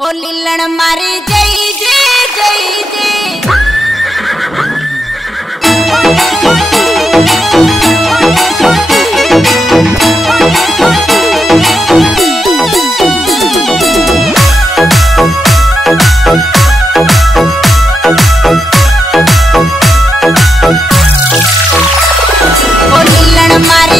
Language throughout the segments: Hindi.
ओ लीलण मारी जय जय जय जय।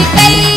मारी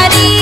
María.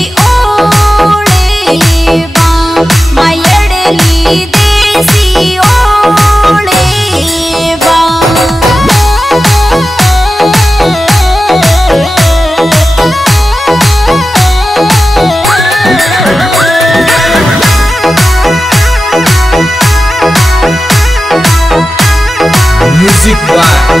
Music by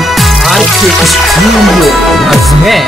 R K studio Ajmer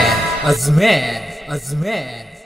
Ajmer Ajmer.